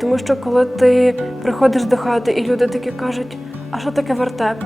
Тому що коли ти приходиш до хати і люди такі кажуть, а що таке вертеп?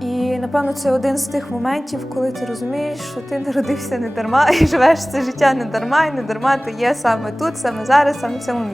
І напевно це один з тих моментів, коли ти розумієш, що ти народився не дарма і живеш це життя не дарма, і не дарма ти є саме тут, саме зараз, саме в цьому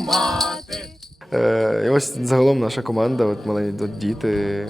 місці. Е, і ось загалом наша команда, от маленькі от діти,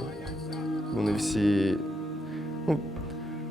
вони всі ну,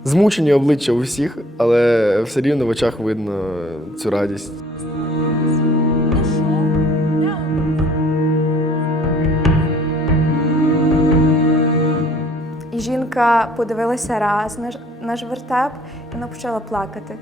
змучені обличчя у всіх, але все рівно в очах видно цю радість. Жінка подивилася раз на ж- наш вертеп, і вона почала плакати.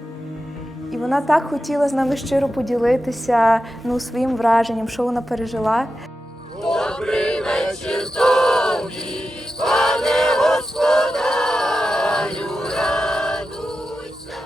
І вона так хотіла з нами щиро поділитися ну, своїм враженням, що вона пережила.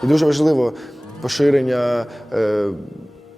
І дуже важливо поширення е,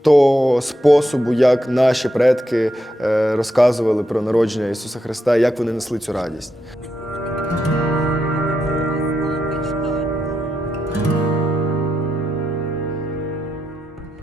того способу, як наші предки е, розказували про народження Ісуса Христа, як вони несли цю радість.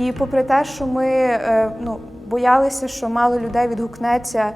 І попри те, що ми е, ну, боялися, що мало людей відгукнеться,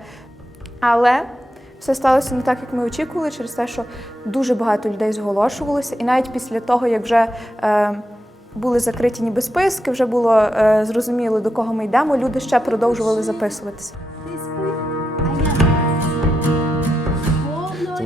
але все сталося не так, як ми очікували, через те, що дуже багато людей зголошувалося. І навіть після того, як вже е, були закриті ніби списки, вже було е, зрозуміло, до кого ми йдемо, люди ще продовжували записуватися.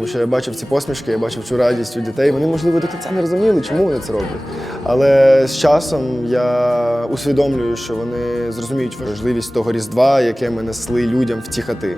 Що я бачив ці посмішки, я бачив цю радість у дітей. Вони, можливо, до кінця не розуміли, чому вони це роблять. Але з часом я усвідомлюю, що вони зрозуміють важливість того різдва, яке ми несли людям в ті хати.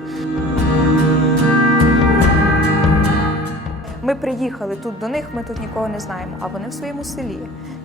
Ми приїхали тут до них, ми тут нікого не знаємо, а вони в своєму селі.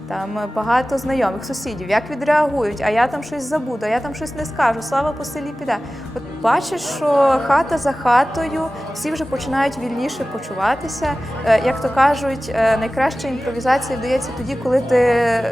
Там багато знайомих, сусідів, як відреагують, а я там щось забуду, а я там щось не скажу, слава по селі піде. От бачиш, що хата за хатою, всі вже починають вільніше почуватися. Е, Як то кажуть, е, найкраща імпровізація вдається тоді, коли ти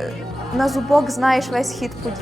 на зубок знаєш весь хід подій.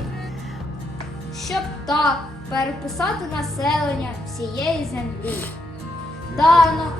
щоб так переписати населення всієї землі. Дано.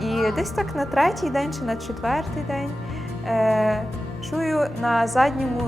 І десь так на третій день чи на четвертий день е, чую на, задньому,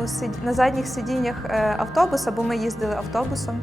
на задніх сидіннях е, автобуса, бо ми їздили автобусом.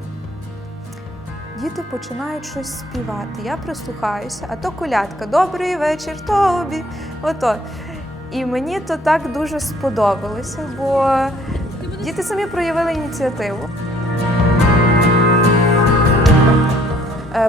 Діти починають щось співати. Я прислухаюся, а то колядка. Добрий вечір тобі. Ото. І мені то так дуже сподобалося, бо діти самі проявили ініціативу.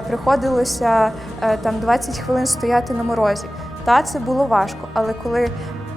Приходилося е, там 20 хвилин стояти на морозі. Та це було важко, але коли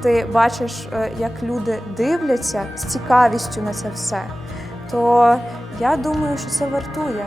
ти бачиш, е, як люди дивляться з цікавістю на це все, то я думаю, що це вартує.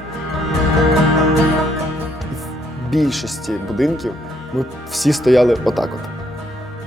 В більшості будинків ми всі стояли отак от.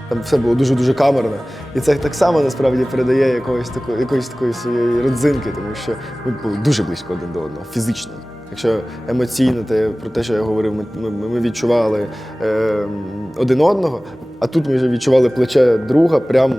Там все було дуже-дуже камерне. І це так само насправді передає якоїсь такої, якоїсь такої своєї родзинки, тому що ми були дуже близько один до одного, фізично. Якщо емоційно, те про те, що я говорив, ми, ми, відчували е, один одного, а тут ми вже відчували плече друга прям,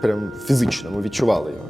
прям фізично, ми відчували його.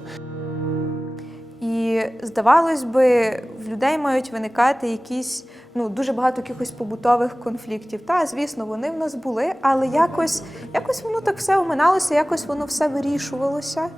І здавалось би, в людей мають виникати якісь ну дуже багато якихось побутових конфліктів. Та звісно, вони в нас були, але якось, якось воно так все оминалося, якось воно все вирішувалося.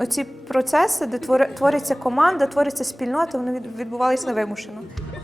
Оці процеси, де твори- твориться команда, твориться спільнота, вони відбувалися невимушено.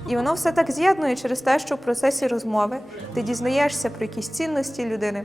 І воно все так з'єднує через те, що в процесі розмови ти дізнаєшся про якісь цінності людини.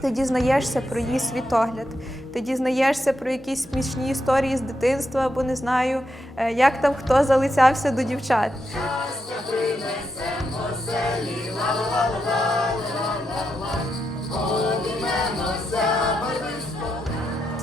Ти дізнаєшся про її світогляд, ти дізнаєшся про якісь смішні історії з дитинства, або не знаю, е, як там хто залицявся до дівчат.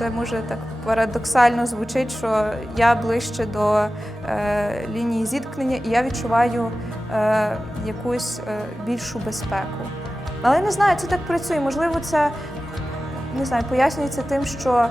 Це може так парадоксально звучить, що я ближче до е, лінії зіткнення, і я відчуваю е, якусь е, більшу безпеку. Але не знаю, це так працює. Можливо, це не знаю, пояснюється тим, що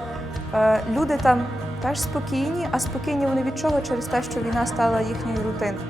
е, люди там теж спокійні, а спокійні вони від чого? Через те, що війна стала їхньою рутиною.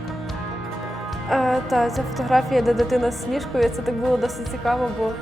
Е, та ця фотографія, де дитина з сніжкою, це так було досить цікаво, бо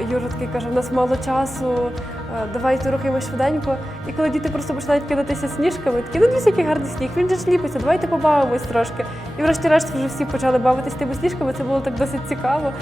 Юра такий каже, в нас мало часу, е, давайте рухаємо швиденько. І коли діти просто починають кидатися сніжками, такі, ну дивіться, який гарний сніг, він же ж ліпиться, давайте побавимось трошки. І врешті-решт вже всі почали бавитись тими сніжками, це було так досить цікаво.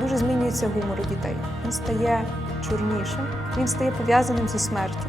Дуже змінюється гумор у дітей. Він стає чорнішим, він стає пов'язаним зі смертю.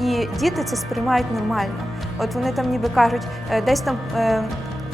І діти це сприймають нормально. От вони там ніби кажуть, е, десь там е,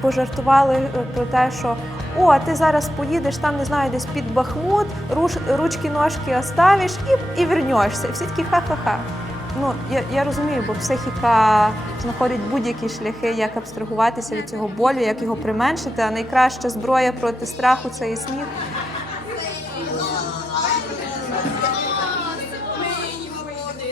пожартували про те, що о, а ти зараз поїдеш там, не знаю, десь під Бахмут, руш, ручки ножки оставиш і, і вернешся. І всі такі ха-ха-ха. Ну, я, я розумію, бо психіка знаходить будь-які шляхи, як абстрагуватися від цього болю, як його применшити. А найкраща зброя проти страху це є сміх.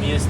Міст.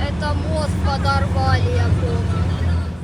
Это мост подорвали, я помню.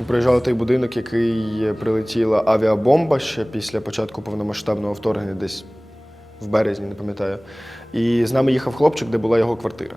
Проїжджали той будинок, який прилетіла авіабомба ще після початку повномасштабного вторгнення, десь в березні, не пам'ятаю. І з нами їхав хлопчик, де була його квартира.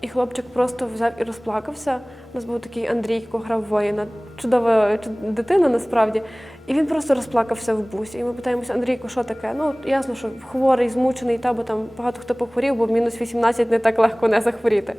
І хлопчик просто взяв і розплакався. У нас був такий Андрій, який грав воїна. Чудова дитина насправді. І він просто розплакався в бусі. І ми питаємося, Андрійко, що таке? Ну, ясно, що хворий, змучений, та, бо там багато хто похворів, бо мінус 18 не так легко не захворіти.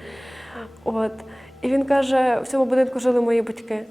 От. І він каже: в цьому будинку жили мої батьки.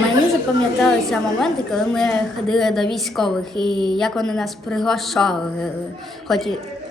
Мені запам'яталися моменти, коли ми ходили до військових і як вони нас приглашали, хоч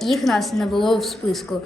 їх нас не було в списку.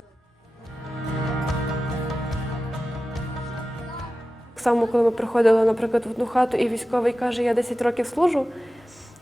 Само, коли ми приходили, наприклад, в одну хату, і військовий каже, я 10 років служу.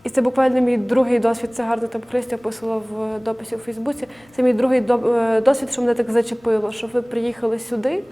І це буквально мій другий досвід. Це гарно там Христя описувала в дописі у Фейсбуці. Це мій другий е, досвід, що мене так зачепило, що ви приїхали сюди.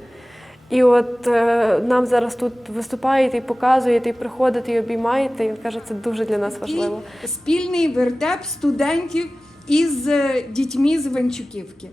І от е, нам зараз тут виступаєте і показуєте, і приходите, і обіймаєте. І він каже, це дуже для нас важливо. спільний вертеп студентів із е, дітьми з Венчуківки.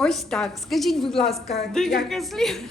Ось так. Скажіть, будь ласка, як... слів.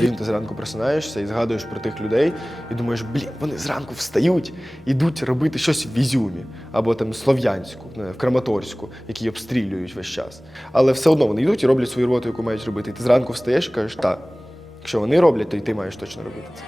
Блін, ти зранку просинаєшся і згадуєш про тих людей, і думаєш, блін, вони зранку встають, ідуть робити щось в Ізюмі або там Слов'янську, не, в Краматорську, які обстрілюють весь час. Але все одно вони йдуть і роблять свою роботу, яку мають робити. І ти зранку встаєш і кажеш, так, якщо вони роблять, то і ти маєш точно робити це.